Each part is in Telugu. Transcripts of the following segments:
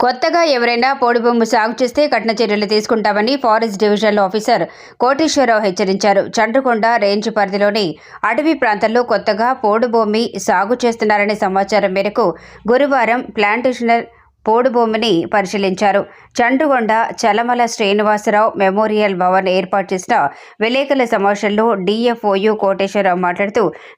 కొత్తగా ఎవరైనా పోడు సాగు చేస్తే కఠిన చర్యలు తీసుకుంటామని ఫారెస్ట్ డివిజనల్ ఆఫీసర్ కోటేశ్వరరావు హెచ్చరించారు. చండ్రకొండ రేంజ్ పరిధిలోని అటవీ ప్రాంతాల్లో కొత్తగా పోడుభూమి సాగు చేస్తున్నారనే సమాచారం మేరకు గురువారం ప్లాంటేషనర్ పోడుభూమిని పరిశీలించారు. చండుగొండ చలమల శ్రీనివాసరావు మెమోరియల్ భవన్ ఏర్పాటు చేసిన విలేకరుల సమావేశంలో డిఎఫ్ఓయు కోటేశ్వరరావు మాట్లాడుతూ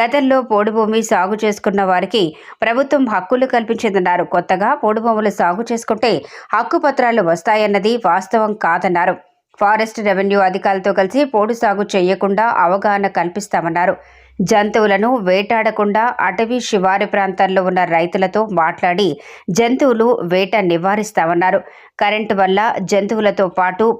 గతంలో పోడుభూమి సాగు చేసుకున్న వారికి ప్రభుత్వం హక్కులు కల్పించిందన్నారు. కొత్తగా పోడుభూములు సాగు చేసుకుంటే హక్కు పత్రాలు వస్తాయన్నది వాస్తవం కాదన్నారు. ఫారెస్ట్ రెవెన్యూ అధికారులతో కలిసి పోడు సాగు చేయకుండా అవగాహన కల్పిస్తామన్నారు. జంతువులను వేటాడకుండా అటవీ శివారు ప్రాంతాల్లో ఉన్న రైతులతో మాట్లాడి జంతువులు వేట నివారిస్తామన్నారు. కరెంటు వల్ల జంతువులతో పాటు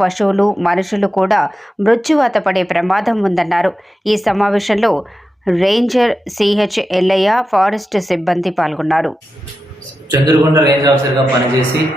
పశువులు మనుషులు కూడా మృత్యువాత పడే ప్రమాదం ఉందన్నారు. ఈ సమావేశంలో రేంజర్ సిహెచ్ ఎల్లయ్య ఫారెస్ట్ సిబ్బంది పాల్గొన్నారు. చంద్రగొండ రేంజ్ ఆఫీసర్గా పనిచేసి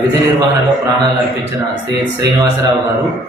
విధి నిర్వహణలో ప్రాణాలు అర్పించిన శ్రీ శ్రీనివాసరావు గారు.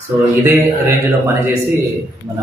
సో ఇదే రేంజ్లో పనిచేసి మన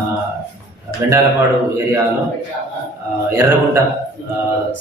బెండాలపాడు ఏరియాలో ఎర్రగుంట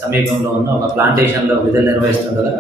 సమీపంలో ఉన్న ఒక ప్లాంటేషన్లో విధులు నిర్వహిస్తుండగా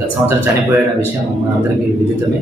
గత సంవత్సరం చనిపోయిన విషయం మనందరికీ విదితమే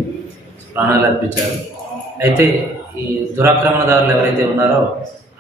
ప్రాణాలు అర్పించారు. అయితే ఈ దురాక్రమణదారులు ఎవరైతే ఉన్నారో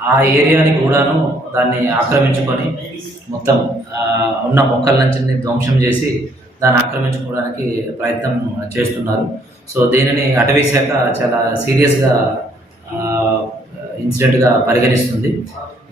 ఆ ఏరియాని కూడాను దాన్ని ఆక్రమించుకొని మొత్తం ఉన్న ఉన్న మొక్కలన్నింటినీ ధ్వంసం చేసి దాన్ని ఆక్రమించుకోవడానికి ప్రయత్నం చేస్తున్నారు. సో దీనిని అటవీ శాఖ చాలా సీరియస్గా ఇన్సిడెంట్గా పరిగణిస్తుంది.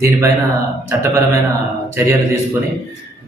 దీనిపైన చట్టపరమైన చర్యలు తీసుకొని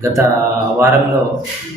గత వారంలో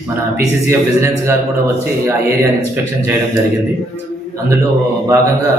మన పీసీసీఎఫ్ విజిలెన్స్ గారు కూడా వచ్చి ఆ ఏరియాని ఇన్స్పెక్షన్ చేయడం జరిగింది. అందులో భాగంగా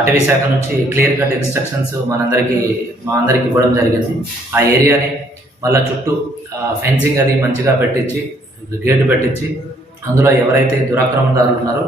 అటవీ శాఖ నుంచి క్లియర్ కట్ ఇన్స్ట్రక్షన్స్ మనందరికీ మా అందరికి ఇవ్వడం జరిగింది. ఆ ఏరియాని మళ్ళీ చుట్టూ ఫెన్సింగ్ అది మంచిగా పెట్టించి గేటు పెట్టించి అందులో ఎవరైతే దురాక్రమణదారులు ఉన్నారో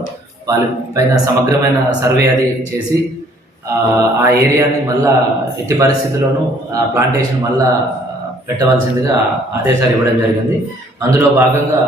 వాళ్ళ పైన సమగ్రమైన సర్వే అది చేసి ఆ, ఏరియాని మళ్ళా ఎట్టి పరిస్థితుల్లోనూ ఆ ప్లాంటేషన్ మళ్ళా పెట్టవలసిందిగా ఆదేశాలు ఇవ్వడం జరిగింది. అందులో భాగంగా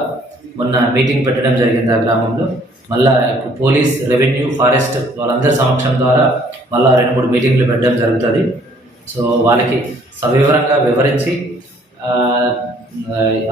మొన్న మీటింగ్ పెట్టడం జరిగింది ఆ గ్రామంలో. మళ్ళా ఇప్పుడు పోలీస్ రెవెన్యూ ఫారెస్ట్ వాళ్ళందరి సమక్షం ద్వారా మళ్ళా రెండు మూడు మీటింగ్లు పెట్టడం జరుగుతుంది. సో వాళ్ళకి సవివరంగా వివరించి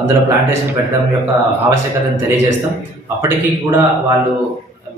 అందులో ప్లాంటేషన్ పెట్టడం యొక్క ఆవశ్యకతను తెలియజేస్తాం. అప్పటికీ కూడా వాళ్ళు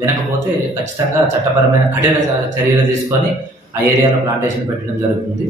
వినకపోతే ఖచ్చితంగా చట్టపరమైన కఠిన చర్యలు తీసుకొని ఆ ఏరియాలో ప్లాంటేషన్ పెట్టడం జరుగుతుంది.